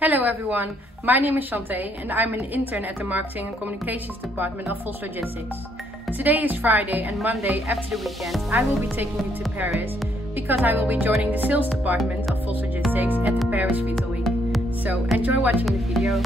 Hello everyone, my name is Chantay and I'm an intern at the Marketing and Communications Department of Vos Logistics. Today is Friday and Monday after the weekend I will be taking you to Paris because I will be joining the sales department of Vos Logistics at the Paris Retail Week. So enjoy watching the video.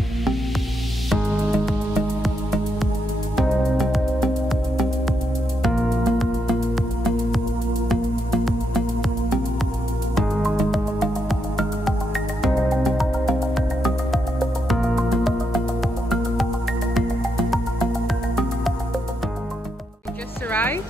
Arrived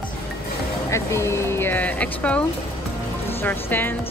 at the uh, expo. This is our stand.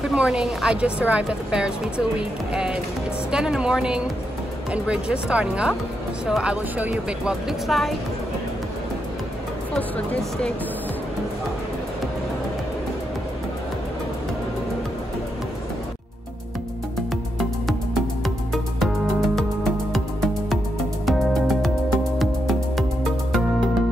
Good morning, I just arrived at the Paris Retail Week and it's 10 in the morning and we're just starting up. So I will show you a bit what it looks like. Vos logistics.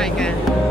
Very good.